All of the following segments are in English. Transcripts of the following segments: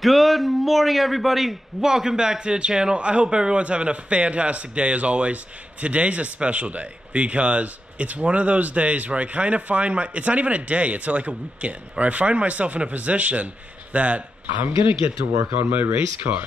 Good morning, everybody. Welcome back to the channel. I hope everyone's having a fantastic day as always. Today's a special day because it's one of those days where I kind of find my, it's not even a day, it's like a weekend, where I find myself in a position that I'm gonna get to work on my race car.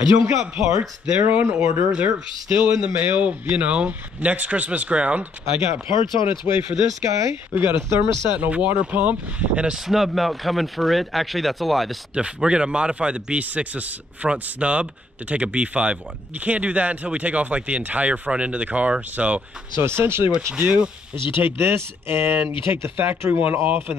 I don't got parts. They're on order. They're still in the mail, you know. Next Christmas ground. I got parts on its way for this guy. We've got a thermostat and a water pump and a snub mount coming for it. Actually, that's a lie. This, we're gonna modify the B6's front snub to take a B5 one. You can't do that until we take off like the entire front end of the car. So, so essentially what you do is you take this and you take the factory one off and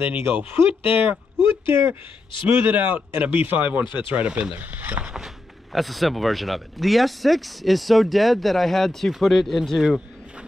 then you go hoot there, hoot there, smooth it out and a B5 one fits right up in there. So. That's a simple version of it. The S6 is so dead that I had to put it into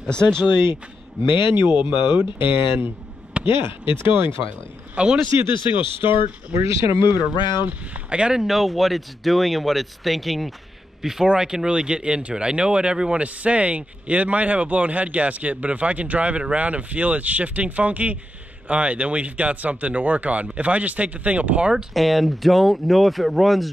essentially manual mode and yeah, it's going finally. I want to see if this thing will start. We're just going to move it around. I got to know what it's doing and what it's thinking before I can really get into it. I know what everyone is saying. It might have a blown head gasket, but if I can drive it around and feel it shifting funky, all right, then we've got something to work on. If I just take the thing apart and don't know if it runs,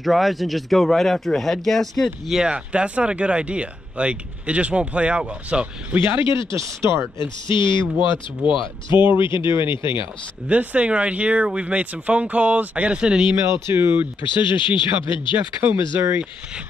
drives, and just go right after a head gasket, yeah, that's not a good idea. Like, it just won't play out well. So we got to get it to start and see what's what before we can do anything else. This thing right here, we've made some phone calls. I got to send an email to Precision Machine Shop in Jeffco, Missouri,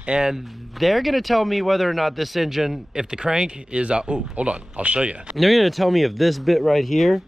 and they're going to tell me whether or not this engine, if the crank is, uh, oh, hold on, I'll show you. They're going to tell me if this bit right here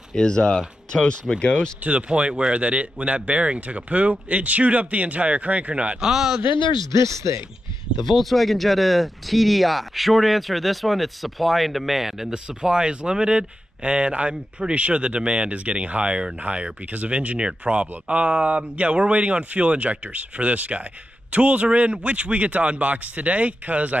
is uh, toast ghost to the point where that it when that bearing took a poo, it chewed up the entire crank or not. Uh, then there's this thing. The Volkswagen Jetta TDI. Short answer this one, it's supply and demand. And the supply is limited and I'm pretty sure the demand is getting higher and higher because of engineered problem. Um, yeah, we're waiting on fuel injectors for this guy. Tools are in, which we get to unbox today because I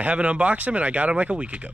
haven't unboxed them and I got them like a week ago.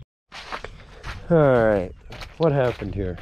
All right, what happened here?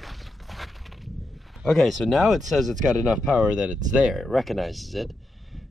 Okay, so now it says it's got enough power that it's there. It recognizes it.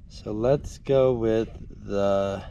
So let's go with the...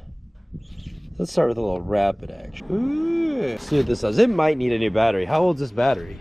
Let's start with a little rapid action. Ooh, see what this does. It might need a new battery. How old is this battery?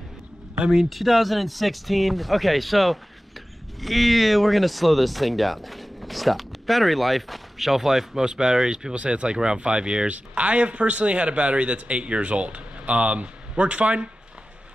I mean, 2016. Okay, so yeah, we're gonna slow this thing down. Stop. Battery life, shelf life, most batteries, people say it's like around five years. I have personally had a battery that's eight years old. Um, worked fine,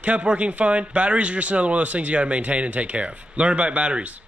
kept working fine. Batteries are just another one of those things you gotta maintain and take care of. Learn about batteries.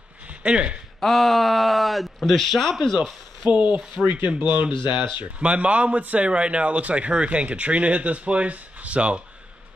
Anyway, uh, the shop is a full freaking blown disaster. My mom would say right now, it looks like Hurricane Katrina hit this place. So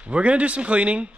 we're gonna do some cleaning.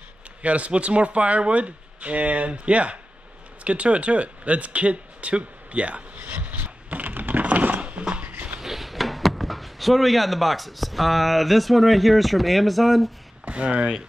Gotta split some more firewood and yeah, let's get to it, to it. Let's get to, yeah. So what do we got in the boxes? Uh, this one right here is from Amazon. All right.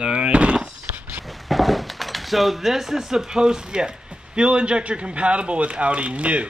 Nice. So this is supposed to, yeah, fuel injector compatible with Audi new.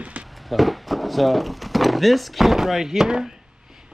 So this kit right here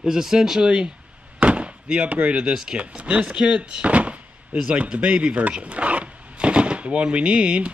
is essentially the upgrade of this kit. This kit is like the baby version. The one we need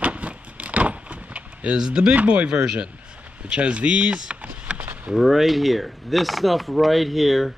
is the big boy version, which has these right here. This stuff right here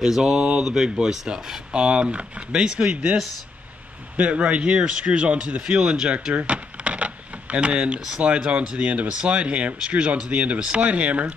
is all the big boy stuff. Um, basically this bit right here screws onto the fuel injector and then slides onto the end of a slide hammer, screws onto the end of a slide hammer,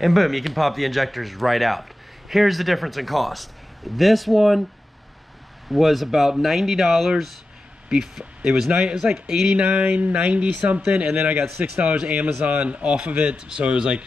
and boom, you can pop the injectors right out. Here's the difference in cost. This one was about $90. It was it was like 89, 90 something, and then I got $6 Amazon off of it, so it was like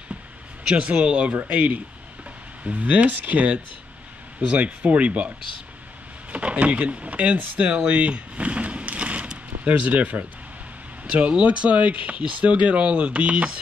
just a little over 80. This kit was like 40 bucks and you can instantly there's a difference. So it looks like you still get all of these.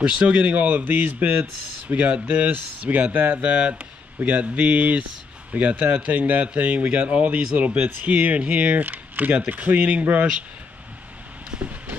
We're still getting all of these bits. We got this we got that that we got these we got that thing that thing. We got all these little bits here and here. We got the cleaning brush.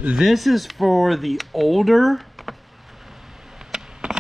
This is for the older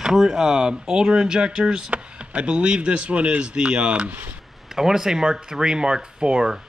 um, older injectors. I believe this one is the um, I want to say Mark 3, Mark 4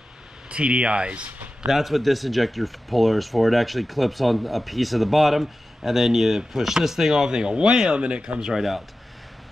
TDIs. That's what this injector puller is for. It actually clips on a piece of the bottom and then you push this thing off and you go wham and it comes right out.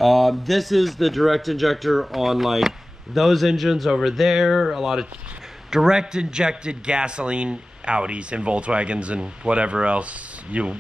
Um, this is the direct injector on like those engines over there. A lot of direct injected gasoline Audis and Volkswagens and whatever else you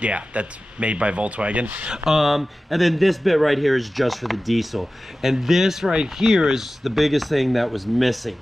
yeah, that's made by Volkswagen. Um, and then this bit right here is just for the diesel. And this right here is the biggest thing that was missing.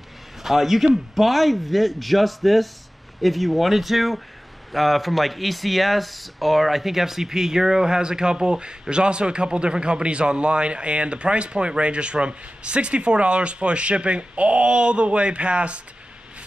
Uh, you can buy just this if you wanted to. Uh, from like ECS or I think FCP Euro has a couple. There's also a couple different companies online and the price point ranges from $64 plus shipping all the way past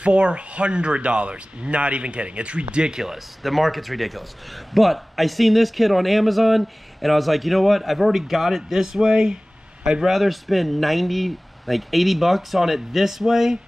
$400. Not even kidding. It's ridiculous. The market's ridiculous. But I seen this kit on Amazon and I was like, you know what? I've already got it this way. I'd rather spend 90, like 80 bucks on it this way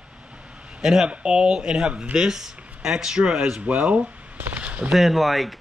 and have all, and have this extra as well than like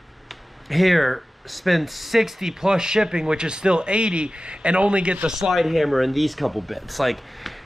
here spend 60 plus shipping which is still 80 and only get the slide hammer and these couple bits like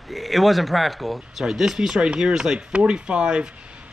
it wasn't practical. Sorry, this piece right here is like 45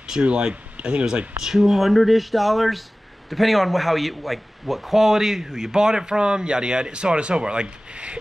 to like, I think it was like 200-ish dollars, depending on how you, like what quality, who you bought it from, yada yada, so on and so forth. Like,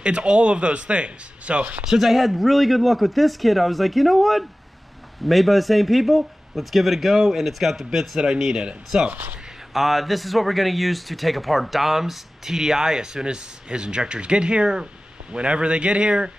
it's all of those things. So, since I had really good luck with this kit, I was like, you know what? Made by the same people, let's give it a go, and it's got the bits that I need in it. So, uh, this is what we're gonna use to take apart Dom's TDI as soon as his injectors get here, whenever they get here.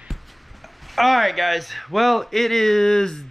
All right, guys. Well, it is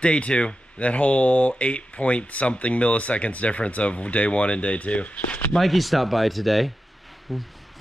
day two. That whole eight point something milliseconds difference of day one and day two. Mikey stopped by today.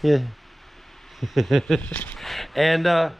Yeah. and uh,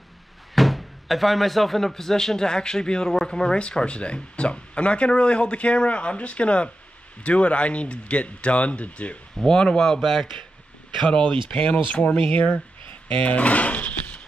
I find myself in a position to actually be able to work on my race car today. So I'm not gonna really hold the camera. I'm just gonna do what I need to get done to do. Juan a while back cut all these panels for me here and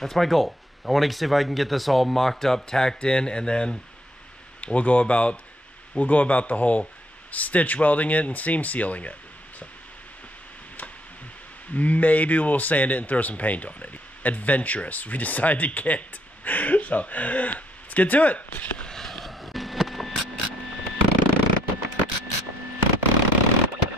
that's my goal. I want to see if I can get this all mocked up, tacked in, and then we'll go about we'll go about the whole stitch welding it and seam sealing it. So maybe we'll sand it and throw some paint on it. Adventurous, we decide to get. So let's get to it.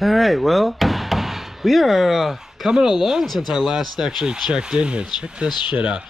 All right, well, we are uh, coming along since I last actually checked in here. Check this shit out.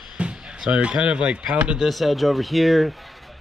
So I kind of like pounded this edge over here.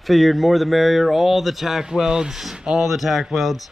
Figured more the merrier, all the tack welds, all the tack welds.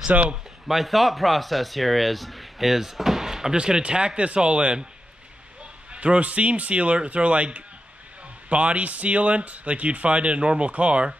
So my thought process here is, is I'm just gonna tack this all in, throw seam sealer, throw like body sealant like you'd find in a normal car,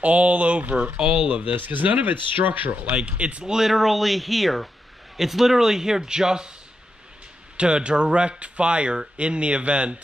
all over all of this because none of it's structural. Like it's literally here. It's literally here just to direct fire in the event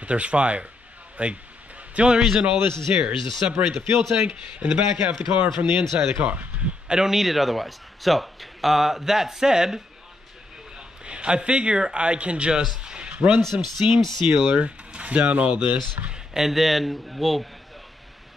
that there's fire. Like the only reason all this is here is to separate the fuel tank and the back half of the car from the inside of the car. I don't need it otherwise. So uh, that said, I figure I can just run some seam sealer down all this and then we'll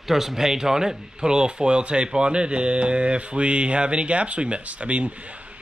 throw some paint on it, put a little foil tape on it if we have any gaps we missed. I mean,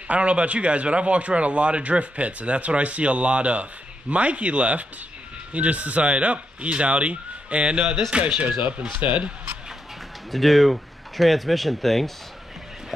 I don't know about you guys, but I've walked around a lot of drift pits and that's what I see a lot of. Mikey left. He just decided, oh, he's outie. And uh, this guy shows up instead to do transmission things.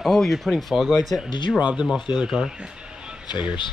Oh, you're putting fog lights in? Did you rob them off the other car? Figures.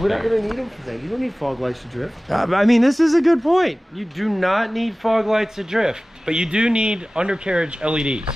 We're not gonna need them for that. You don't need fog lights to drift. Uh, I mean, this is a good point. You do not need fog lights to drift, but you do need undercarriage LEDs.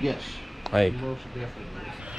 Yes. Like,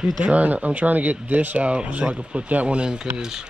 dude, Trying to, I'm trying to get this out so I can put that one in because,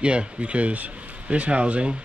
yeah, because this housing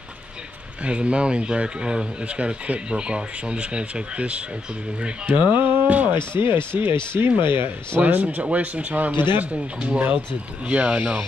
has a mounting bracket or it's got a clip broke off. So I'm just gonna take this and put it in here. no, I see, I see, I see, my uh, Waste some, son. t- waste some time. Dude, let this that thing cool melted. Yeah, I know.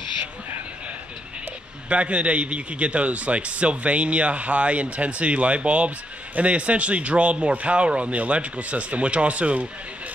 Back in the day, you could get those like Sylvania high intensity light bulbs, and they essentially drawed more power on the electrical system, which also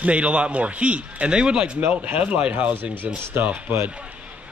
made a lot more heat. And they would like melt headlight housings and stuff, but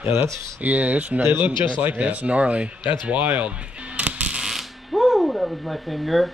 yeah, that's Yeah, it's They look just like that. It's gnarly. that's wild. Woo, that was my finger.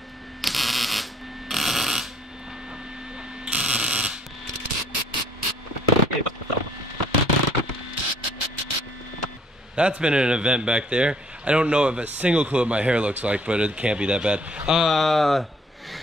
That's been an event back there. I don't know if a single clue what my hair looks like, but it can't be that bad. Uh,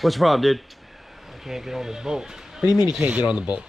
what's the problem, dude? I can't get on this boat. What do you mean you can't get on the bolt?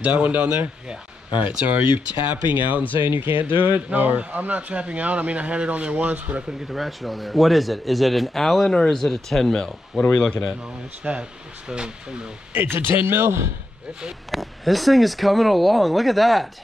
That one down there? Yeah. All right, so are you tapping out and saying you can't do it? No, Or I'm not tapping out. I mean, I had it on there once, but I couldn't get the ratchet on there. what is it? Is it an Allen or is it a 10 mil? What are we looking at? No, it's that. It's the 10 mil. It's a 10 mil? This thing is coming along. Look at that.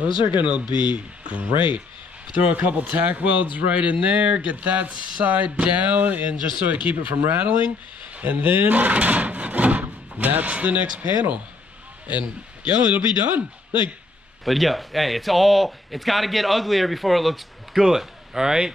Those are gonna be great. Throw a couple tack welds right in there, get that side down, and just so I keep it from rattling. And then that's the next panel. And yo, it'll be done. Like, but yeah, hey, it's all, it's gotta get uglier before it looks good. All right?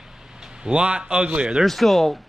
Lot uglier. There's still,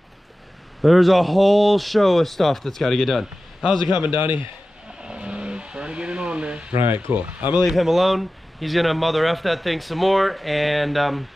there's a whole show of stuff that's gotta get done. How's it coming, Donnie? Uh, trying to get it on there. All right, cool. I'm gonna leave him alone. He's gonna mother F that thing some more, and um,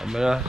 I'm gonna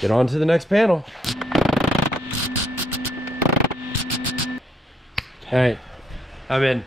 get on to the next panel. All right, I'm in.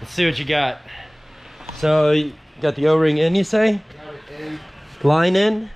Let's see what you got. So, you got the O-ring in, you say? Line in?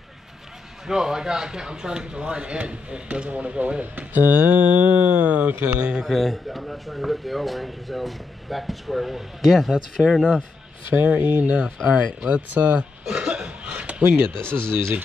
No, I got. I can't, I'm trying to get the line in. and It doesn't want to go in. Oh, okay, okay. I'm not trying to rip the O-ring because then I'm back to square one. Yeah, that's fair enough. Fair enough. All right, let's, uh, we can get this. This is easy.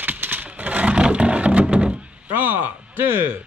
Oh, dude.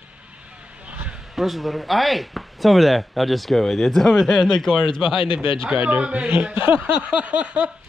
Where's the litter? Hey! It's over there. I'll just go with you. It's over there in the corner. It's behind the bench I know I made grinder.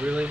Really?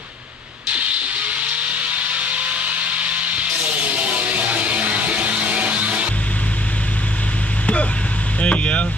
There you go.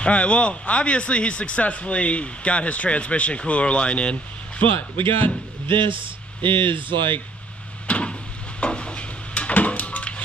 All right, well, obviously he successfully got his transmission cooler line in, but we got this is like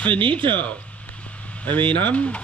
finito. I mean, I'm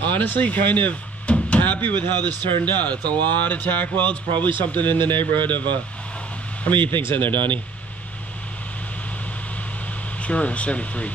honestly kind of happy with how this turned out. It's a lot of tack welds, probably something in the neighborhood of a, how many things in there, Donnie? 273.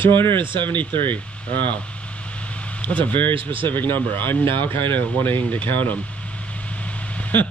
273. Wow. That's a very specific number. I'm now kind of wanting to count them.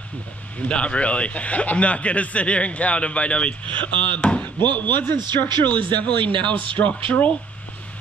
not really. I'm not gonna sit here and count them by no means. Um, what wasn't structural is definitely now structural.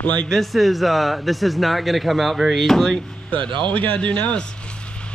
Like this is uh, this is not gonna come out very easily. But all we gotta do now is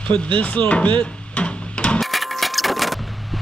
put this little bit,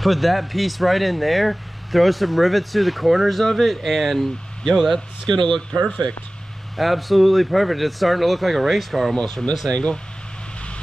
put that piece right in there, throw some rivets through the corners of it, and yo, that's gonna look perfect. Absolutely perfect. It's starting to look like a race car almost from this angle.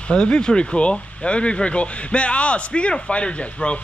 That'd be pretty cool. That would be pretty cool. Man, oh, speaking of fighter jets, bro.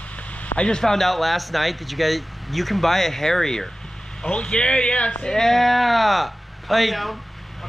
I just found out last night that you guys, you can buy a Harrier. Oh, yeah, yeah. see? Yeah. Like, down.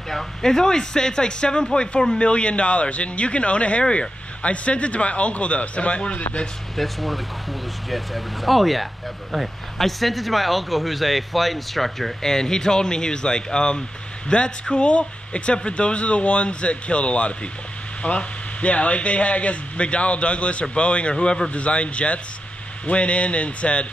Down. it's always, it's like $7.4 million and you can own a Harrier. I sent it to my uncle though. So That's my, one of the that's that's one of the coolest jets ever designed. Oh yeah. Ever. Okay. I sent it to my uncle who's a flight instructor and he told me he was like, um, that's cool, except for those are the ones that killed a lot of people. Huh? Yeah, like they had, I guess McDonnell Douglas or Boeing or whoever designed jets went in and said,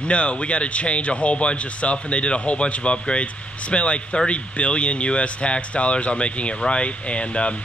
no, we got to change a whole bunch of stuff. And they did a whole bunch of upgrades, spent like 30 billion US tax dollars on making it right. And um,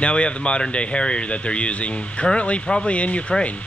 now we have the modern day Harrier that they're using currently probably in Ukraine.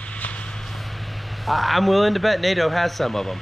I- I'm willing to bet NATO has some of them.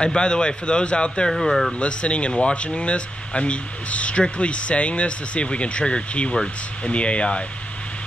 And by the way, for those out there who are listening and watching this, I'm strictly saying this to see if we can trigger keywords in the AI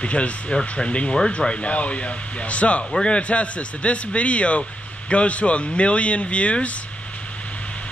because they're trending words right now. Oh yeah, yeah. So we're gonna test this. If this video goes to a million views,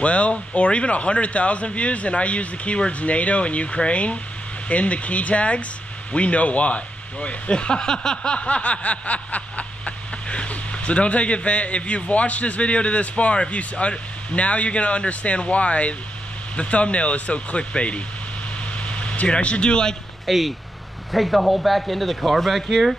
well, or even a hundred thousand views, and I use the keywords NATO and Ukraine in the key tags, we know why. Oh yeah. So don't take advantage. If you've watched this video to this far, if you now you're gonna understand why the thumbnail is so clickbaity. Dude, I should do like a take the whole back end of the car back here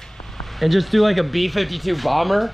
and just do like a B-52 bomber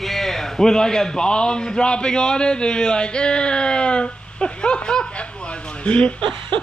Yeah. with like a bomb dropping on it, and be like, "Arr." Capitalize on it. All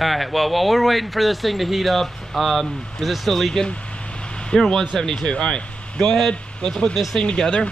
right. Well, while we're waiting for this thing to heat up, um, is it still leaking? You're 172. All right. Go ahead. Let's put this thing together.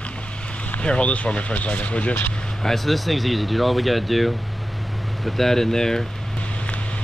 Here, hold this for me for a second, would you? All right. So this thing's easy, dude. All we gotta do, put that in there.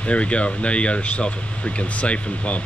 There we go. Now you got yourself a freaking siphon pump.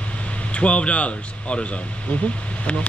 Twelve dollars, AutoZone. Mm-hmm. I know.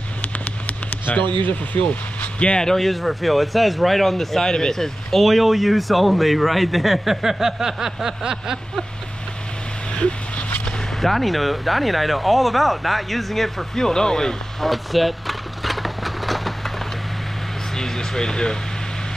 Just All don't right. use it for fuel. Yeah, don't use it for fuel. It says right on the side of it it, says- oil use only, right there. Donnie know, Donnie and I know all about not using it for fuel, don't Oh, we? yeah. It's set. It's the easiest way to do it.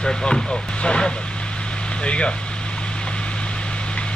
Start pumping. Oh, start pumping. There you go.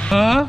Huh?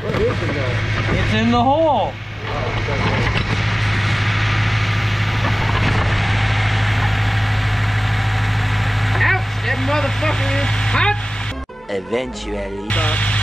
What is it now? It's in the hole. Ouch! That motherfucker is hot! Eventually.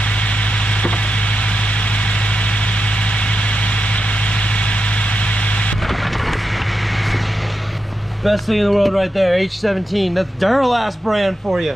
Best thing in the world right there, H17. That's Duralast brand for you.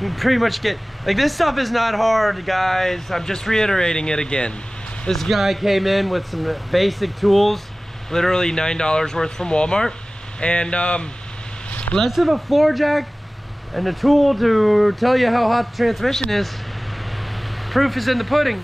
You can pretty much get, like this stuff is not hard, guys. I'm just reiterating it again. This guy came in with some basic tools, literally $9 worth from Walmart. And um, less of a floor jack and a tool to tell you how hot the transmission is. Proof is in the pudding.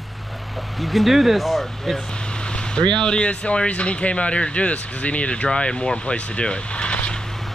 You can do this. hard, yeah. It's, the reality is the only reason he came out here to do this is because he needed a dry and warm place to do it.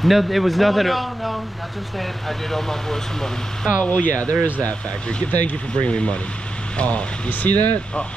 No, it was nothing. No, no, no, not just that. I did owe my boys some money. Oh, well, yeah, there is that factor. Thank you for bringing me money. Oh, you see that? Oh,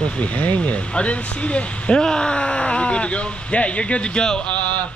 Left me hanging. I didn't see that. Ah! You good to go? Yeah, you're good to go. Uh,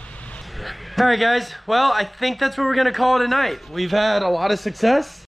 all right, guys. Well, I think that's what we're gonna call it tonight. We've had a lot of success.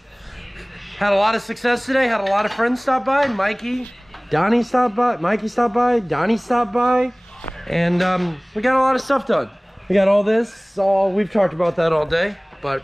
Had a lot of success today. Had a lot of friends stop by. Mikey, Donnie stopped by. Mikey stopped by. Donnie stopped by, and um, we got a lot of stuff done. We got all this. All we've talked about that all day. But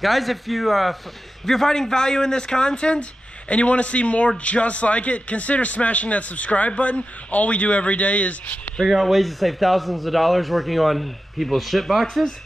guys, if you uh, if you're finding value in this content and you want to see more just like it, consider smashing that subscribe button. All we do every day is figure out ways to save thousands of dollars working on people's shit boxes.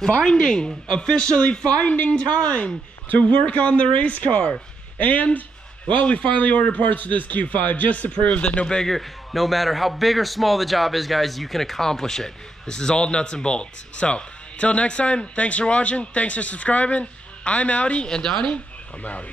Finding, officially finding time to work on the race car. And, well, we finally ordered parts for this Q5 just to prove that no bigger, no matter how big or small the job is, guys, you can accomplish it. This is all nuts and bolts. So, till next time, thanks for watching. Thanks for subscribing. I'm Audi and Donnie. I'm out.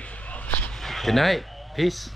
Good night. Peace.